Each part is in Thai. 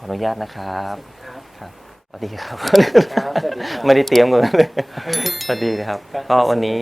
ออนุญาตนะครับครับครับสวัสดีครับ ครับสวัสดีครับ ไม่ได้เตรียมกันเลยสวัสดีนะครับ ครับก็วันนี้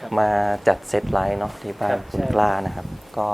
ครับมาจัดเซตไลท์เนาะที่บ้าครันบคุณใช่ กล้านะครับ ก็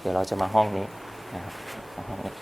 เดี๋ยวเราจะมาห้องนี้นะครับมาห้องนี้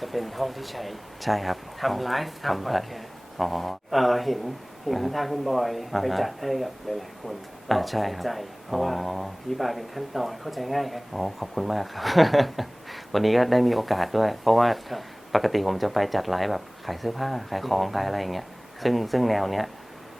จะเป็นห้องที่ใช้ใช่ครับ ทำไลฟ์ทำทำพอไลดฟ์ แคสต์อ๋อ เอ่อเห็นเห็นอ่าฮะทางคุณบอยอ่าฮะไปจัดให้กับหลายๆคนอ่าใช่ครับสนใจ เพอ๋อราะว่าอธิบายเป็นขั้นตอนเข้าใจง่ายครับ อ๋อขอบคุณมากครับ วันนี้ก็ได้มีโอกาสด้วย เพราะว่าครับ ปกติผมจะไปจัดไลฟ์แบบขายเสื้อผ้าขายของอืมขายอะไรอย่างเงี้ยครับซึ่งซึ่งแนวเนี้ย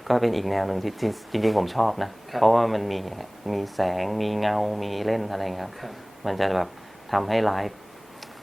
ก็เป็นอีกแนวหนึ่งที่ที่จริงๆผมชอบนะครับเพราะว่ามันมีมีแสงมีเงา มีเล่นอะไรเงี้ยครับครับ มันจะแบบทำให้ไลฟ์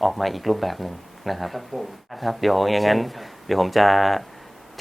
ออกมาอีกรูปแบบหนึ่งนะครับครับผมครับเดี๋ยวอย่างนั้นใช่ครับเดี๋ยวผมจะ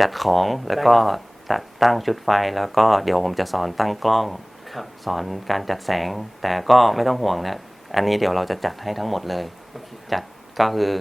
จัดของแล้วก็ตัดตั้งชุดไฟแล้วก็เดี๋ยวผมจะสอนตั้งกล้องครับสอนการจัดแสงแต่ก็ไม่ต้องห่วงนะ อันนี้เดี๋ยวเราจะจัดให้ทั้งหมดเลยโอเคครับจัดก็คือ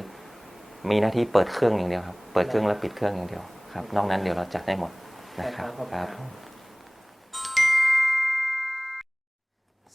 มีหน้าที่เปิดเครื่องอย่างเดียวครับ เปิดเครื่องแล้วปิดเครื่องอย่างเดียวครับ นอกนั้นเดี๋ยวเราจัดให้หมดนะครับได้ครับขอบคุณคครัรับบ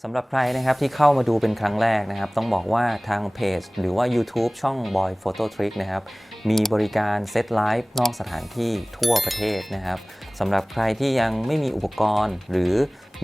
สำหรับใครนะครับที่เข้ามาดูเป็นครั้งแรกนะครับ ต้องบอกว่าทางเพจหรือว่า YouTube ช่อง Boy Photo Trick นะครับ มีบริการเซตไลฟ์นอกสถานที่ทั่วประเทศนะครับสำหรับใครที่ยังไม่มีอุปกรณ์ หรือ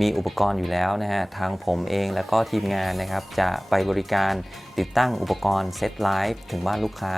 มีอุปกรณ์อยู่แล้วนะฮะทางผมเองแล้วก็ทีมงานนะครับ จะไปบริการติดตั้งอุปกรณ์เซตไลฟ์ถึงบ้านลูกค้า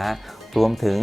รวมถึง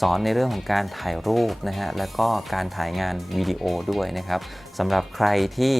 สอนในเรื่องของการถ่ายรูปนะฮะแล้วก็การถ่ายงานวิดีโอด้วยนะครับสำหรับใครที่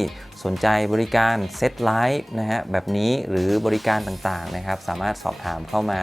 สนใจบริการเซตไลฟ์นะฮะแบบนี้หรือบริการต่างๆนะครับ สามารถสอบถามเข้ามา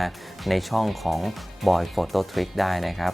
ในช่องของ Boy Photo Trick ได้นะครับ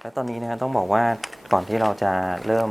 และตอนนี้นะฮะต้องบอกว่าก่อนที่เราจะเริ่ม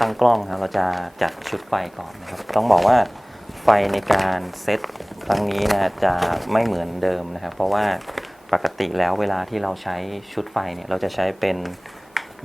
ตั้งกล้องนะครับเราจะจัดชุดไฟก่อนนะครับ ต้องบอกว่าไฟในการเซต ครั้งนี้นะจะไม่เหมือนเดิมนะครับ เพราะว่าปกติแล้วเวลาที่เราใช้ชุดไฟเนี่ยเราจะใช้เป็น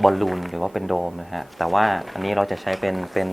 บอลลูนหรือว่าเป็นโดมนะฮะแต่ว่าอันนี้เราจะใช้เป็นเป็น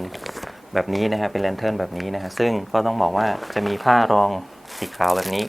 แบบนี้นะฮะเป็นแลนเทิร์นแบบนี้นะฮะซึ่งก็ต้องบอกว่าจะมีผ้ารองสีขาวแบบนี้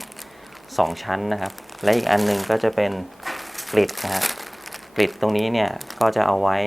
2 ชั้นนะครับ และอีกอันหนึงก็จะเป็นกริดนะฮะกริดตรงนี้เนี่ยก็จะเอาไว้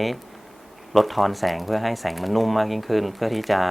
ลดทอนแสงเพื่อให้แสงมันนุ่มมากยิ่งขึ้น เพื่อที่จะ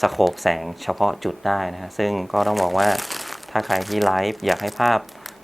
สโคบแสงเฉพาะจุดได้นะฮะซึ่งก็ต้องบอกว่าถ้าใครที่ไลฟ์อยากให้ภาพ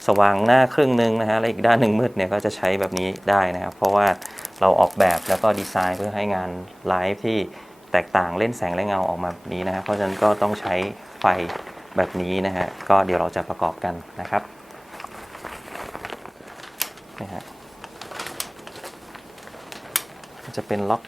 สว่างหน้าครึ่งหนึ่งนะฮะและอีกด้านหนึ่งมืดเนี่ยก็จะใช้แบบนี้ได้นะครับเพราะว่าเราออกแบบแล้วก็ดีไซน์เพื่อให้งานไลฟ์ที่แตกต่างเล่นแสงและเงาออกมาแบบนี้นะฮะเพราะฉะนั้นก็ต้องใช้ไฟแบบนี้นะฮะก็เดี๋ยวเราจะประกอบกันนะครับนี่ฮะจะเป็นล็อก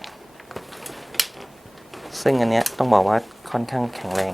ซึ่งอันเนี้ยต้องบอกว่า ค่อนข้างแข็งแรง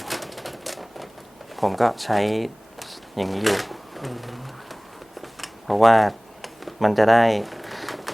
ผมก็ใช้อย่างนี้อยู่ เพราะว่ามันจะได้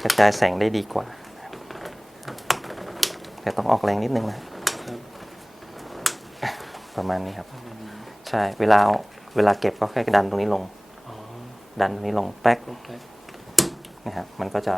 กระจายแสงได้ดีกว่า แต่ต้องออกแรงนิดนึงนะประมาณนี้ครับ ใช่เวลาเอาเวลาเก็บก็แค่ดันตรงนี้ลง ดันตรงนี้ลงแป๊กนะครับมันก็จะ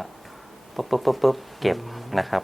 ปุ๊บปุ๊บปุ๊บปุ๊บเก็บนะครับ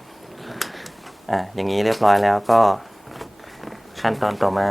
อ่าอย่างนี้เรียบร้อยแล้วก็ ขั้นตอนต่อมา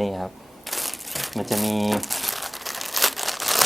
นี่ครับ มันจะมี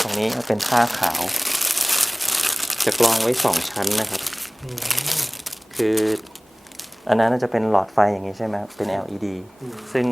ตรงนี้เป็นผ้าขาว จะกรองไว้สองชั้นนะครับ คือ อันนั้นน่าจะเป็นหลอดไฟอย่างนี้ใช่ไหมเป็น LED ซึ่ง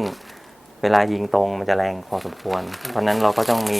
เวลายิงตรงมันจะแรงพอสมควร เพราะนั้นเราก็ต้องมี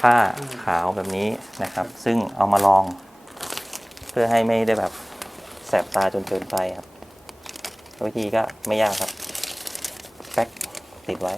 ผ้าขาวแบบนี้นะครับ ซึ่งเอามาลอง เพื่อให้ไม่ได้แบบแสบตาจนเกินไปครับ วิธีก็ไม่ยากครับแป๊กติดไว้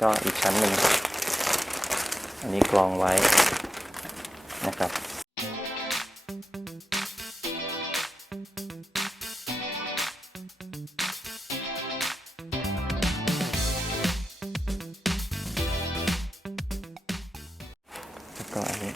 ก็อีกชั้นหนึ่ง อันนี้กรองไว้ ก็อันนี้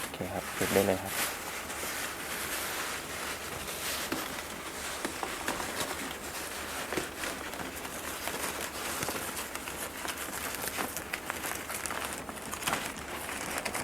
โอเคครับปิดได้เลยครับ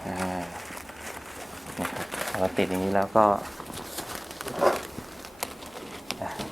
อ่านะครับเราติดอย่างนี้แล้วก็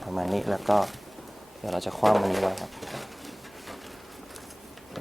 ประมาณนี้แล้วก็ เดี๋ยวเราจะคว้ามันนี้ไว้ครับ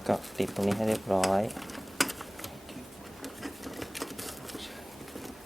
ก็ติดตรงนี้ให้เรียบร้อย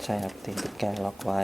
ใช่ครับติดตุ๊กแกล็อกไว้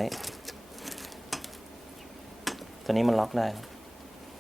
ตัวนี้มันล็อกได้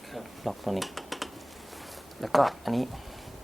ครับล็อกตรงนี้ แล้วก็อันนี้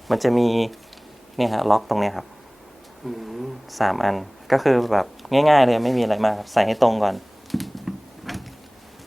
มันจะมีเนี่ยฮะล็อกตรงเนี้ยครับอืมสามอันก็คือแบบง่ายๆเลยไม่มีอะไรมากครับ ใส่ให้ตรงก่อน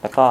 แล้วก็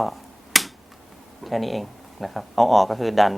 แค่นี้เองนะครับ เอาออกก็คือดัน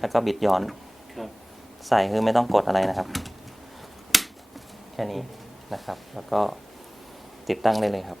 แล้วก็บิดย้อนครับ ใส่คือไม่ต้องกดอะไรนะครับ แค่นี้นะครับ แล้วก็ติดตั้งได้เลยครับ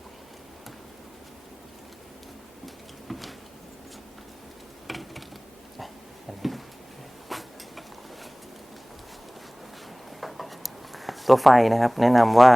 อะแค่นี้ตัวไฟนะครับ แนะนำว่า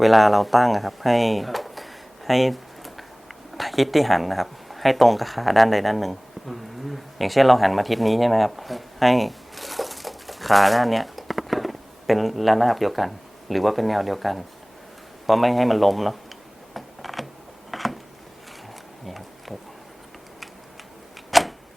เวลาเราตั้งนะครับ ให้ครับให้ทิศที่หันนะครับ ให้ตรงกับขาด้านใดด้านหนึ่งอืมอย่างเช่นเราหันมาทิศนี้ใช่ไหมครับครับให้ ขาด้านเนี้ยครับเป็นระนาบเดียวกัน หรือว่าเป็นแนวเดียวกัน เพราะไม่ให้มันล้มเนาะนี่ครับปึ๊บ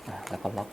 อะแล้วก็ล็อก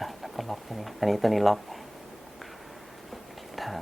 อะแล้วก็ล็อกตัวนี้ อันนี้ตัวนี้ล็อกทิศทาง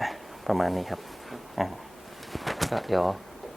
อะประมาณนี้ครับอะก็เดี๋ยว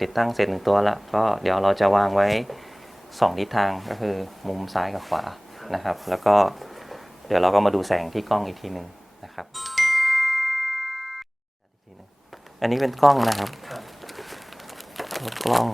ติดตั้งเสร็จหนึ่งตัวแล้ว ก็เดี๋ยวเราจะวางไว้สองทิศทางก็คือมุมซ้ายกับขวานะครับ แล้วก็เดี๋ยวเราก็มาดูแสงที่กล้องอีกทีหนึ่งนะครับอีกทีหนึ่งอันนี้เป็นกล้องนะครับครับตัวกล้อง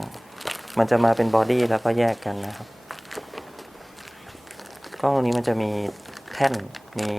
มันจะมาเป็นบอดี้แล้วก็แยกกันนะครับ กล้องตัวนี้มันจะมีแท่นมี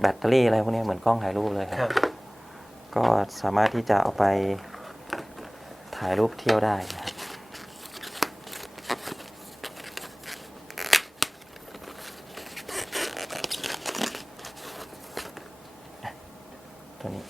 แบตเตอรี่อะไรพวกเนี้ยเหมือนกล้องถ่ายรูปเลยคครัรับบก็สามารถที่จะเอาไป ถ่ายรูปเที่ยวได้นะครับตัวนี้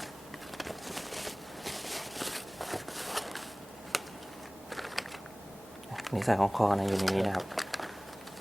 นิสัยของคอนะอยู่ในนี้นะครับ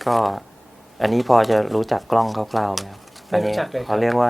ก็อันนี้พอจะรู้จักกล้องคร่าวๆไหมครับไม่อันรู้นี้จักเลยครับเขาเรียกว่า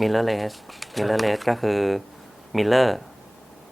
mirrorless mirrorless ก็คือ mirror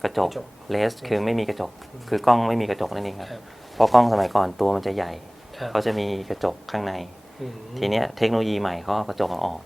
กระจกกระจก less คือไม่มีกระจกคือกล้องไม่มีกระจกนั่นเองครับครับ เพราะกล้องสมัยก่อนตัวมันจะใหญ่ครับเขาจะมีกระจกข้างใน อืมทีเนี้ยเทคโนโลยีใหม่เขาเอากระจกออก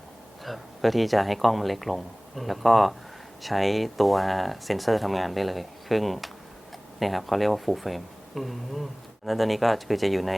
ครับ เพื่อที่จะให้กล้องมันเล็กลง อืม แล้วก็ใช้ตัวเซ็นเซอร์ทำงานได้เลย ซึ่งเนี่ยครับเขาเรียกว่า full frame อืมนั้นตัวนี้ก็คือจะอยู่ใน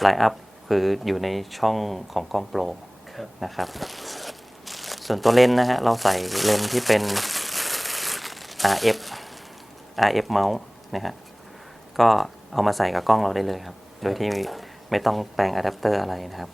ไลน์อัพคืออยู่ในช่องของกล้องโปร ครับ นะครับ ส่วนตัวเลนส์นะฮะ เราใส่เลนส์ที่เป็น RF RF เมาส์นะฮะก็เอามาใส่กับกล้องเราได้เลยครับ โดยที่ไม่ต้องแปลงอะแดปเตอร์อะไรนะครับ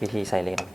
วิธีใส่เลนส์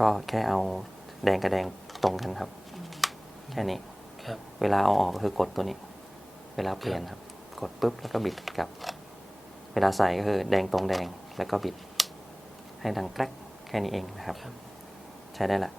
ก็แค่เอาแดงกับแดงตรงกันครับ แค่นี้ครับ เวลาเอาออกก็คือกดตัวนี้ เวลาเปลี่ยนครับ กดปุ๊บแล้วก็บิดกลับ เวลาใส่ก็คือแดงตรงแดงแล้วก็บิด ให้ดังแกรก แค่นี้เองนะครับ ครับ ใช้ได้ละ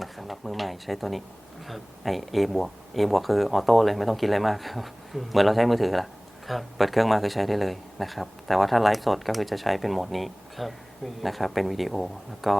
นะสำหรับมือใหม่ใช้ตัวนี้ครับไอ A บวก A บวกคือออโต้เลยไม่ต้องคิดอะไรมากครับเหมือนเราใช้มือถือละครับเปิดเครื่องมาคือใช้ได้เลยนะครับ แต่ว่าถ้าไลฟ์สดก็คือจะใช้เป็นโหมดนี้ครับมีนะครับ เป็นวิดีโอแล้วก็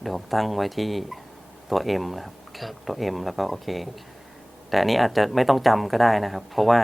เดี๋ยวผมตั้งไว้ที่ตัว M นะครับ ครับ ตัว M แล้วก็โอเค โอเค แต่อันนี้อาจจะไม่ต้องจำก็ได้นะครับ เพราะว่า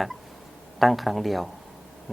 ตั้งครั้งเดียว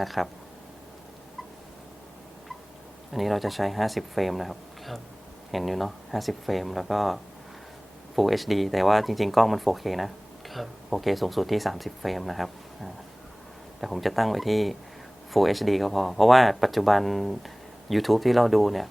นะครับ อันนี้เราจะใช้ 50 เฟรมนะครับ ครับ เห็นอยู่เนาะ50 เฟรมแล้วก็ Full HD แต่ว่าจริง ๆ กล้องมัน 4K นะ ครับ 4K สูงสุดที่ 30 เฟรมนะครับอ่าแต่ผมจะตั้งไว้ที่ Full HD ก็พอ เพราะว่าปัจจุบัน YouTube ที่เราดูเนี่ย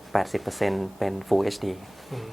80%เป็น Full HD อืม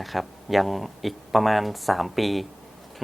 นะครับ ยังอีกประมาณ 3 ปี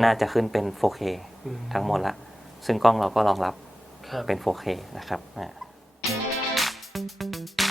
น่าจะขึ้นเป็น 4K อืทั้งหมดละ ซึ่งกล้องเราก็รองรับครับ เป็น 4K นะครับอ่าวิธี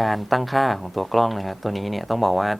การตั้งค่าของตัวกล้องนะครับ ตัวนี้เนี่ยต้องบอกว่า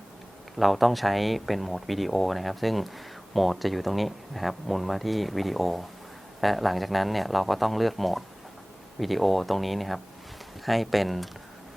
เราต้องใช้เป็นโหมดวิดีโอนะครับ ซึ่งโหมดจะอยู่ตรงนี้นะครับหมุนมาที่วิดีโอ และหลังจากนั้นเนี่ยเราก็ต้องเลือกโหมดวิดีโอตรงนี้นะครับให้เป็น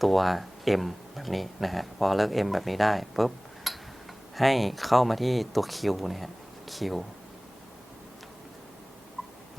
ตัว M แบบนี้นะฮะพอเลือก M แบบนี้ได้ปุ๊บให้เข้ามาที่ตัว Q นะฮะ Q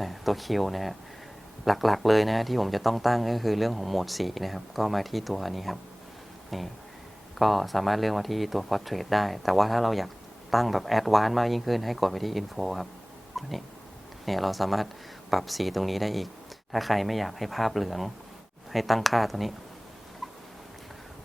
นะตัว Q นะฮะหลักๆเลยนะที่ผมจะต้องตั้งก็คือเรื่องของโหมดสีนะครับ ก็มาที่ตัวนี้ครับ นี่ก็สามารถเลือกมาที่ตัว Portrait ได้ แต่ว่าถ้าเราอยากตั้งแบบ Advanced มากยิ่งขึ้น ให้กดไปที่ Info ครับตัวนี้เนี่ยเราสามารถปรับสีตรงนี้ได้อีก ถ้าใครไม่อยากให้ภาพเหลือง ให้ตั้งค่าตัวนี้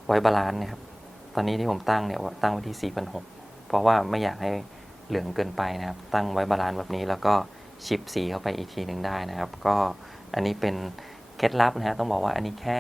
ไว้บาลานซ์นะครับ ตอนนี้ที่ผมตั้งเนี่ยตั้งไว้ที่ 4,600 เพราะว่าไม่อยากให้เหลืองเกินไปนะครับ ตั้งไว้บาลานซ์แบบนี้แล้วก็ชิปสีเข้าไปอีกทีหนึ่งได้นะครับ ก็อันนี้เป็นเคล็ดลับนะฮะต้องบอกว่าอันนี้แค่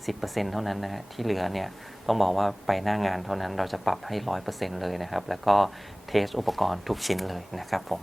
10%เท่านั้นนะฮะที่เหลือเนี่ย ต้องบอกว่าไปหน้างานเท่านั้นเราจะปรับให้100%เลยนะครับ แล้วก็เทสอุปกรณ์ทุกชิ้นเลยนะครับผม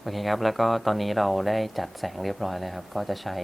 โอเคครับ แล้วก็ตอนนี้เราได้จัดแสงเรียบร้อยแล้วครับ ก็จะใช้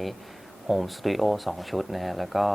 Home Studio 2 ชุดนะฮะแล้วก็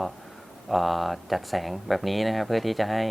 จัดแสงแบบนี้นะครับเพื่อที่จะให้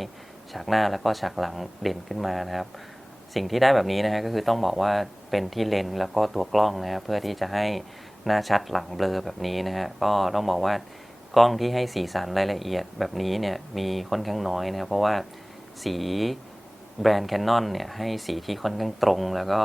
ฉากหน้าแล้วก็ฉากหลังเด่นขึ้นมานะครับ สิ่งที่ได้แบบนี้นะฮะก็คือต้องบอกว่าเป็นที่เลนส์แล้วก็ตัวกล้องนะครับเพื่อที่จะให้หน้าชัดหลังเบลอแบบนี้นะฮะก็ต้องบอกว่ากล้องที่ให้สีสันรายละเอียดแบบนี้เนี่ยมีค่อนข้างน้อยนะครับเพราะว่าสีแบรนด์ Canon เนี่ยให้สีที่ค่อนข้างตรง แล้วก็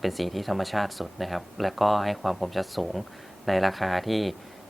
เป็นสีที่ธรรมชาติสุดนะครับ แล้วก็ให้ความคมชัดสูงในราคาที่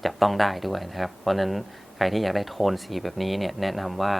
จับต้องได้ด้วยนะครับ เพราะฉะนั้นใครที่อยากได้โทนสีแบบนี้เนี่ยแนะนำว่า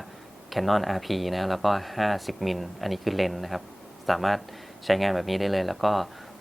Canon RP นะแล้วก็ 50มิลอันนี้คือเลนส์นะครับ สามารถใช้งานแบบนี้ได้เลย แล้วก็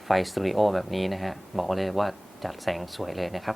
ไฟสตูดิโอแบบนี้นะฮะบอกเลยว่าจัดแสงสวยเลยนะครับ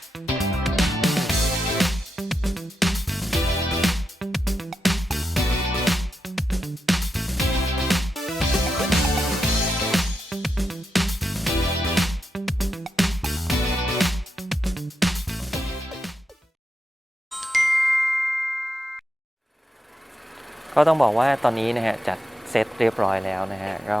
ก็ต้องบอกว่าตอนนี้นะฮะจัดเซตเรียบร้อยแล้วนะฮะก็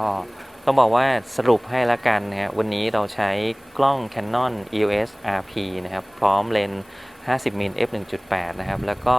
ต้องบอกว่าสรุปให้ละกันนะฮะวันนี้เราใช้กล้อง Canon EOS RP นะครับ พร้อมเลนส์ 50มิล f 1.8 นะครับ แล้วก็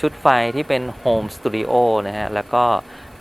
ชุดไฟที่เป็น Home Studio นะฮะ แล้วก็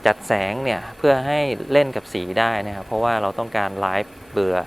จัดแสงเนี่ย เพื่อให้เล่นกับสีได้นะครับ เพราะว่าเราต้องการไลฟ์เบื่อ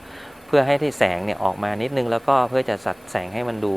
เพื่อให้ที่แสงเนี่ยออกมานิดนึง แล้วก็เพื่อจะสัดแสงให้มันดู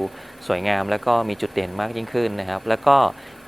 สวยงาม แล้วก็มีจุดเด่นมากยิ่งขึ้นนะครับ แล้วก็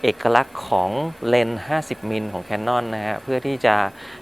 เอกลักษณ์ของเลนส์ 50 มิลของ Canon นะฮะเพื่อที่จะ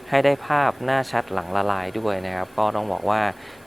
ให้ได้ภาพหน้าชัดหลังละลายด้วยนะครับ ก็ต้องบอกว่า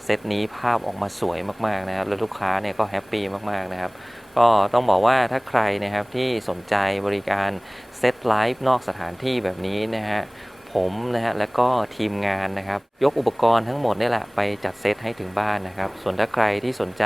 เซตนี้ภาพออกมาสวยมากๆนะครับ แล้วลูกค้าเนี่ยก็แฮปปี้มากๆนะครับ ก็ต้องบอกว่าถ้าใครนะครับที่สนใจบริการเซตไลฟ์นอกสถานที่แบบนี้นะฮะ ผมนะฮะแล้วก็ทีมงานนะครับ ยกอุปกรณ์ทั้งหมดนี่แหละไปจัดเซตให้ถึงบ้านนะครับ ส่วนถ้าใครที่สนใจ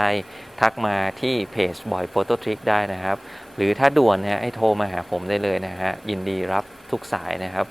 ทักมาที่เพจบอยโฟโต้ทริกได้นะครับ หรือถ้าด่วนนะฮะให้โทรมาหาผมได้เลยนะฮะยินดีรับทุกสายนะครับ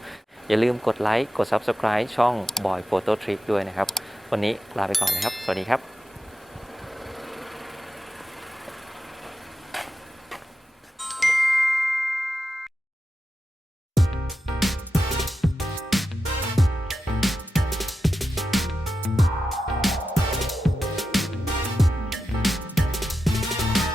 อย่าลืมกดไลค์กด Subscribe ช่องบอยโฟโต้ทริกด้วยนะครับ วันนี้ลาไปก่อนนะครับ สวัสดีครับ